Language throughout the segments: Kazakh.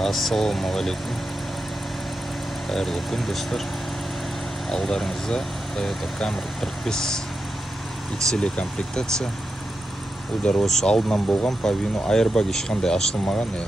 ассалаумағалейкум қайырлы күн достар алдарыңызда toyota camry 45 xl комплектация удар осы алдынан болған вину airbag ешқандай ашылмаған иә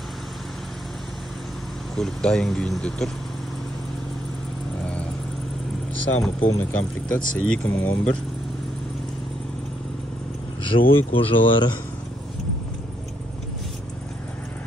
көлік дайын күйінде тұр самый полный комплектация 2011 живой кожалары.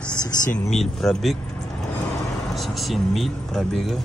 80 миль пробег. 80 миль пробега.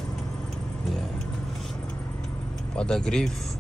Подогрев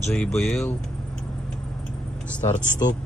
JBL старт стоп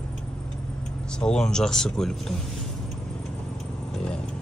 салон жақсы көліктің.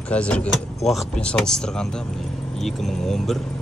Қазіргі уақытпен салыстырғанда міне 2011 2011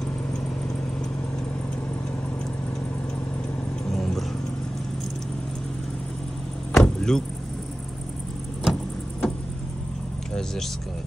люк. Қазірская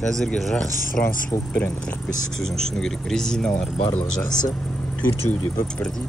қазірге жақсы сұраныс болып тұр енді қырық бестік сөздің шыны керек. Резиналар барлығы жақсы. Төртеуі де бір бірдей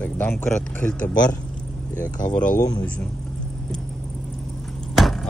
так домкрат кілті бар. Иә ковролон өзінің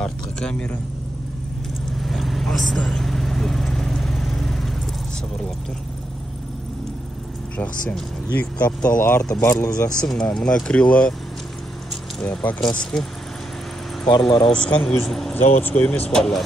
артқы камера. Астар сыбырлап тұр. Жақсы енді. Екі қаптал арты барлығы жақсы. Мына мына крыло иә покраска фарлар ауысқан өзі заводской емес фарлар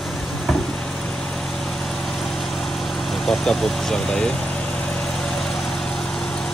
под капоттың жағдайы.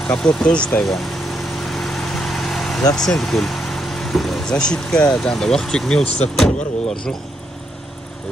Капот тоже тайвань. Жақсы енді көлік защитка жаңағыдай уақыт тек мелочь заттар бар олар жоқ.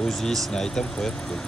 Өз иесіне айтамын қояды көлік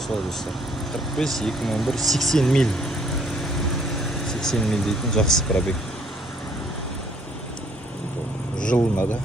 осылай достар. қырық бес екі мың он бір сексен миль. сексен миль дейтін жақсы пробег. Zulma'da